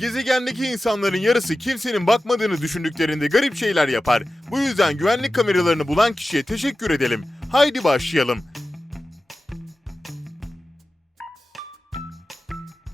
Gezegendeki insanların yarısı kimsenin bakmadığını düşündüklerinde garip şeyler yapar. Bu yüzden güvenlik kameralarını bulan kişiye teşekkür edelim. Haydi başlayalım.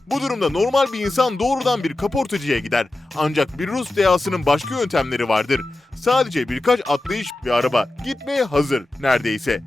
Bu durumda normal bir insan doğrudan bir kaportacıya gider. Ancak bir Rus dehasının başka yöntemleri vardır. Sadece birkaç atlayış bir araba gitmeye hazır neredeyse.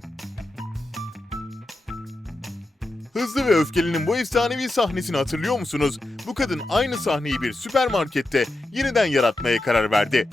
Hızlı ve Öfkeli'nin bu efsanevi sahnesini hatırlıyor musunuz? Bu kadın aynı sahneyi bir süpermarkette yeniden yaratmaya karar verdi.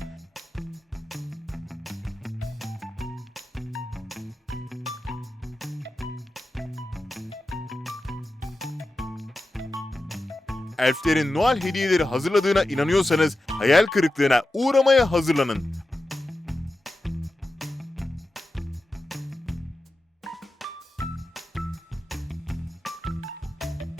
Elflerin Noel hediyeleri hazırladığına inanıyorsanız hayal kırıklığına uğramaya hazırlanın.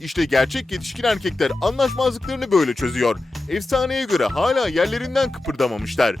İşte gerçek yetişkin erkekler anlaşmazlıklarını böyle çözüyor. Efsaneye göre hala yerlerinden kıpırdamamışlar.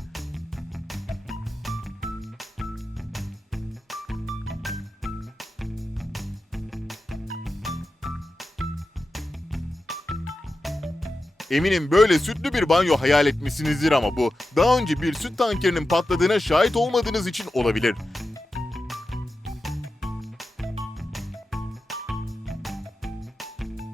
Eminim böyle sütlü bir banyo hayal etmişsinizdir ama bu daha önce bir süt tankerinin patladığına şahit olmadığınız için olabilir.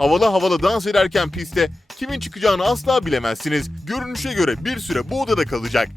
Havalı havalı dans ederken pistte kimin çıkacağını asla bilemezsiniz. Görünüşe göre bir süre bu odada kalacak.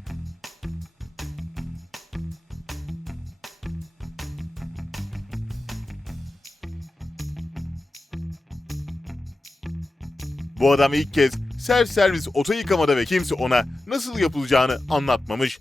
Bu adam ilk kez self servis oto yıkamada ve kimse ona nasıl yapılacağını anlatmamış.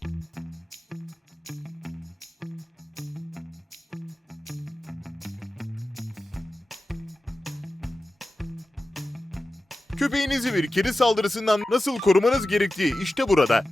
Köpeğinizi bir kedi saldırısından nasıl korumanız gerektiği işte burada.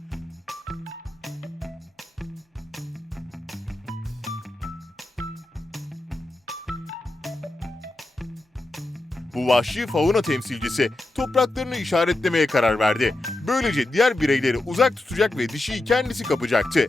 Bu vahşi fauna temsilcisi topraklarını işaretlemeye karar verdi. Böylece diğer bireyleri uzak tutacak ve dişiyi kendisi kapacaktı.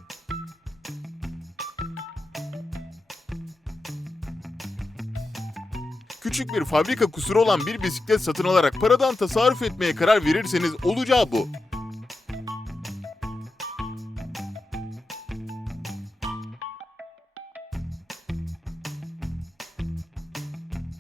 Küçük bir fabrika kusuru olan bir bisiklet satın alarak paradan tasarruf etmeye karar verirseniz olacağı bu.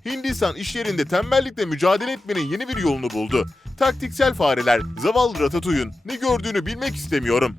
Hindistan iş yerinde tembellikle mücadele etmenin yeni bir yolunu buldu. Taktiksel fareler, zavallı Ratatouille'un ne gördüğünü bilmek istemiyorum.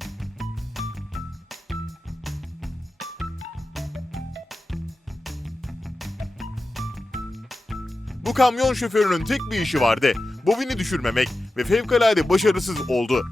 Kamyon şoförünün tek bir işi vardı. Bobini düşürmemek ve fevkalade başarısız oldu.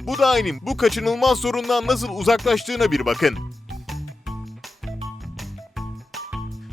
Bu dainin bu kaçınılmaz sorundan nasıl uzaklaştığına bir bakın.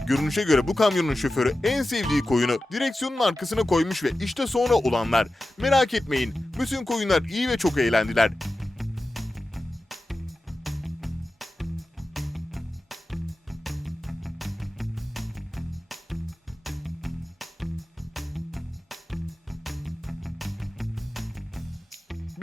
Görünüşe göre bu kamyonun şoförü en sevdiği koyunu direksiyonun arkasına koymuş ve işte sonra olanlar. Merak etmeyin, bütün koyunlar iyi ve çok eğlendiler.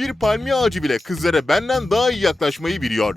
Bir palmiye ağacı bile kızlara benden daha iyi yaklaşmayı biliyor.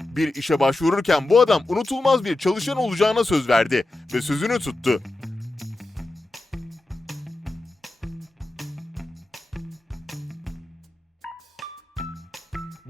Bir işe başvururken bu adam unutulmaz bir çalışan olacağına söz verdi ve sözünü tuttu.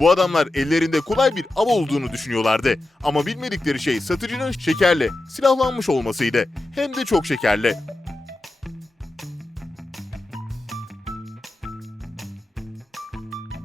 Bu adamlar ellerinde kolay bir av olduğunu düşünüyorlardı. Ama bilmedikleri şey satıcının şekerle silahlanmış olmasıydı. Hem de çok şekerli.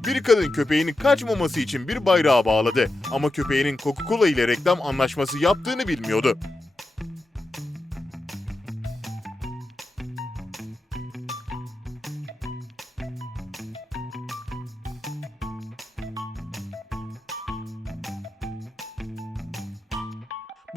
Bir kadın köpeğinin kaçmaması için bir bayrağa bağladı. Ama köpeğinin Coca-Cola ile reklam anlaşması yaptığını bilmiyordu.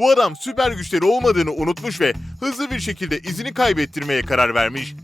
Bu adam süper güçleri olmadığını unutmuş ve hızlı bir şekilde izini kaybettirmeye karar vermiş.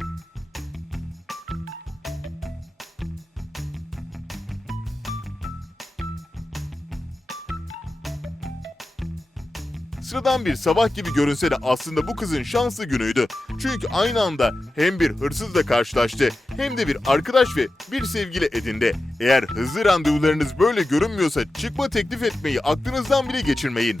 Sıradan bir sabah gibi görünse de aslında bu kızın şanslı günüydü. Çünkü aynı anda hem bir hırsızla karşılaştı hem de bir arkadaş ve bir sevgili edindi. Eğer hızlı randevularınız böyle görünmüyorsa çıkma teklif etmeyi aklınızdan bile geçirmeyin.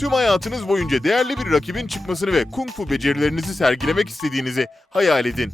Tüm hayatınız boyunca değerli bir rakibin çıkmasını ve kung fu becerilerinizi sergilemek istediğinizi hayal edin.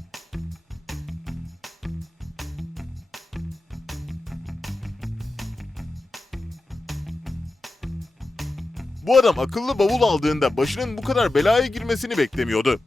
Bu adam akıllı bavul aldığında başının bu kadar belaya girmesini beklemiyordu.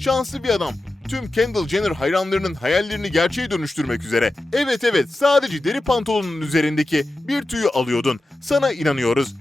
Şanslı bir adam. Tüm Kendall Jenner hayranlarının hayallerini gerçeğe dönüştürmek üzere. Evet evet sadece deri pantolonun üzerindeki bir tüyü alıyordun. Sana inanıyoruz.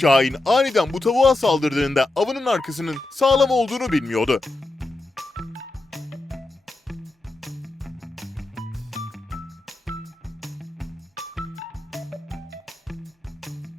Şahin aniden bu tavuğa saldırdığında avının arkasının sağlam olduğunu bilmiyordu.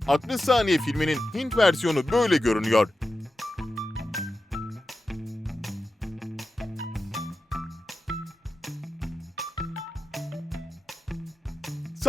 Aklı Saniye filminin Hint versiyonu böyle görünüyor.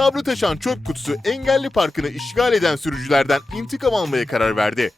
Sabrı taşan çöp kutusu engelli parkını işgal eden sürücülerden intikam almaya karar verdi.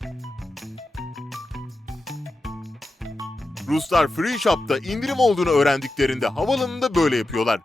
Ruslar Free Shop'ta indirim olduğunu öğrendiklerinde havalanında böyle yapıyorlar.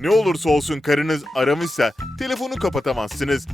Ne olursa olsun karınız aramışsa telefonu kapatamazsınız.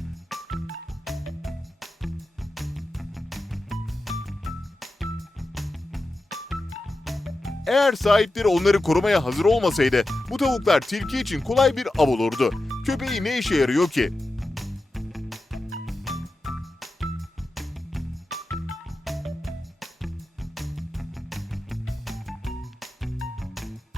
Eğer sahipleri onları korumaya hazır olmasaydı bu tavuklar tilki için kolay bir av olurdu. Köpeği ne işe yarıyor ki?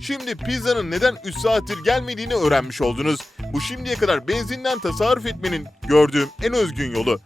Şimdi pizzanın neden 3 saattir gelmediğini öğrenmiş oldunuz. Bu şimdiye kadar benzinden tasarruf etmenin gördüğüm en özgün yolu.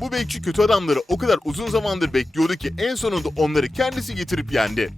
Bu bekçi kötü adamları o kadar uzun zamandır bekliyordu ki en sonunda onları kendisi getirip yendi.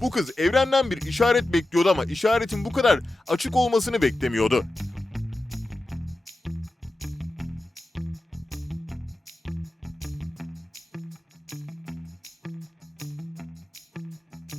Bu kız evrenden bir işaret bekliyordu ama işaretin bu kadar açık olmasını beklemiyordu.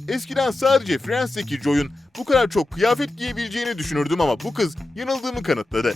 Eskiden sadece Friends'teki Joy'un bu kadar çok kıyafet giyebileceğini düşünürdüm ama bu kız yanıldığımı kanıtladı.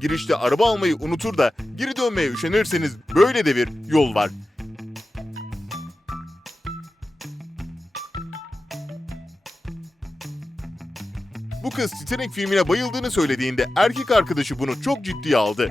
Girişte araba almayı unutur da geri dönmeye üşenirseniz böyle de bir yol var. Bu kız Titanic filmine bayıldığını söylediğinde erkek arkadaşı bunu çok ciddiye aldı.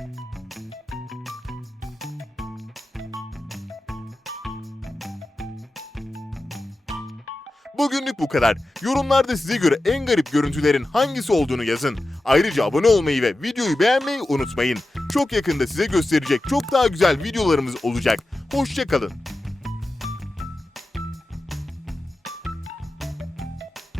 Bugünlük bu kadar. Yorumlarda size göre en garip görüntülerin hangisi olduğunu yazın. Ayrıca abone olmayı ve videoyu beğenmeyi unutmayın. Çok yakında size gösterecek çok daha güzel videolarımız olacak. Hoşçakalın.